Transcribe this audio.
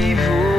evil.